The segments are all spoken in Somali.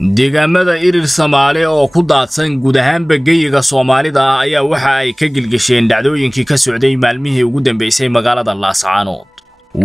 deegaamada irir samaale oo ku daadsan guud ahaanba geyiga soomaalida ah ayaa waxa ay ka gilgisheen dhacdooyinkii ka socday maalmihii ugu dambaysay magaalada laascaanood.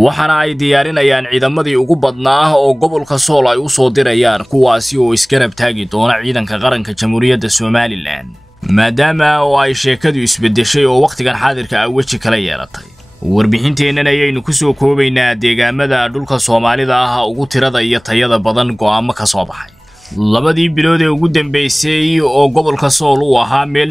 Waxaana ay diyaarinayaan ciidamadii ugu badnaa oo gobolka sool ay u soo dirayaan kuwaasi oo isgarab taagi doona ciidanka qaranka jamhuuriyadda somalilan. Maadaama oo ay sheekadu isbeddeshay oo wakhtigan xaadirka ah weji kala yeelatay. Warbixinteennan ayaynu ku soo koobaynaa deegaamada dhulka soomaalida ah ugu tirada iyo tayada badan go'aamo ka soo baxay labadii bilood ee ugu dambaysay oo gobolka sool uu ahaa meel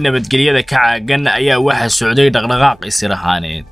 nabadgelyada ka caagan ayaa waxaa socday dhaqdhaqaaq isir ahaaneed.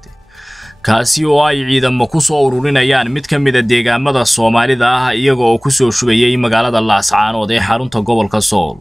Kaasi oo ay ciidamo ku soo ururinayaan mid ka mida deegaamada soomaalida ah iyaga oo ku soo shubayay magaalada laascaanood ee xarunta gobolka sool.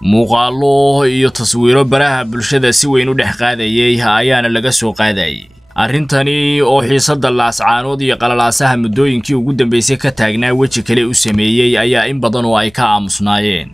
Muuqaallo iyo taswiiro baraha bulshada si weyn u dhex qaadayay ayaana laga soo qaadayay arrintani oo xiisadda laascaanood iyo qalalaasaha muddooyinkii ugu dambaysay ka taagnaa weji kale u sameeyey ayaa in badan oo ay ka aamusnaayeen.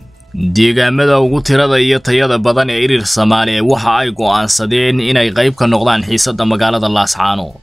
Deegaamada ugu tirada iyo tayada badan ee irir samaale waxa ay go'aansadeen inay qayb ka noqdaan xiisadda magaalada laascaanood.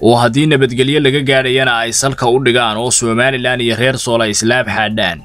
Oo haddii nabadgelyo laga gaadhayana ay salka u dhigaan oo somalilan iyo reer sool ay islaab xaadhaan.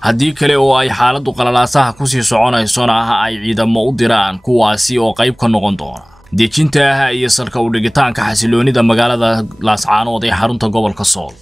Haddii kale oo ay xaaladdu qalalaasaha ku sii soconaysona ay ciidamo u diraan kuwaasi oo qayb ka noqon doona dejinta iyo salka udhigitaanka xasiloonida magaalada laascaanood ee xarunta gobolka sool.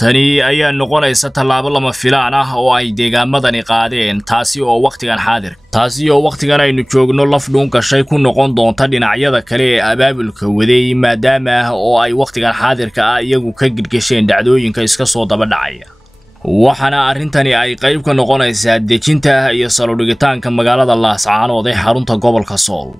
Tani ayaa noqonaysa tallaabo lama filaan ah oo ay deegaamadani qaadeen taasi oo wakhtigan xaadir. Taasi oo wakhtigan aynu joogno laf dhuun gashay ku noqon doonta dhinacyada kale ee abaabulka waday maadaama oo ay wakhtigan xaadirka ah iyagu ka gilgasheen dhacdooyinka iska soo daba dhacaya. Waxaana arrintani ay qayb ka noqonaysaa dejinta iyo saludhigitaanka magaalada laascaanood ee xarunta gobolka sool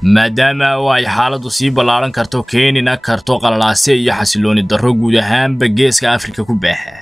maadaama oo ay xaaladdu sii ballaaran karto keenina karto qalalaase iyo xasilooni darro guud ahaanba geeska afrika ku baaxa.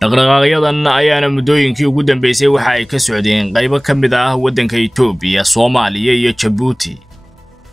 Dhaqdhaqaaqyadan ayaana muddooyinkii ugu dambaysay waxa ay ka socdeen qaybo ka mid ah waddanka etoobiya soomaaliya iyo jabuuti.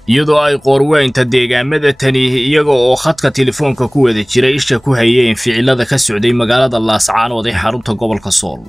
Iyadoo ay qoorweynta deegaamada tani iyaga oo khadka telefoonka ku wada jira isha ku hayeen ficilada ka socday magaalada laascaanood ee xarunta gobolka sool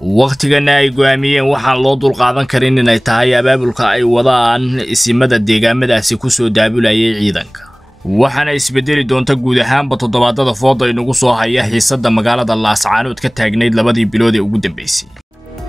wakhtigana ay go'aamiyeen waxaan loo dulqaadan karin inay tahay abaabulka ay wadaan isimada deegaamadaasi ku soo daabulayay ciidanka. Waxaana isbedeli doonta guud ahaanba toddobaadada fooda inugu soo haya xiisadda magaalada laascaanood ka taagnayd labadii bilood ee ugu dambaysay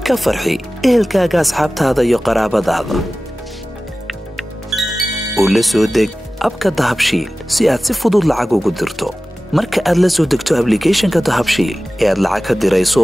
ka farxi ehelkaaga asxaabtaada iyo qaraabadaada. Oo la soo deg abka dahabshiil si aad si fudud lacag ugu dirto. Marka aad la soo degto ablicathonka dahabshiil ee aad lacag ka dirayso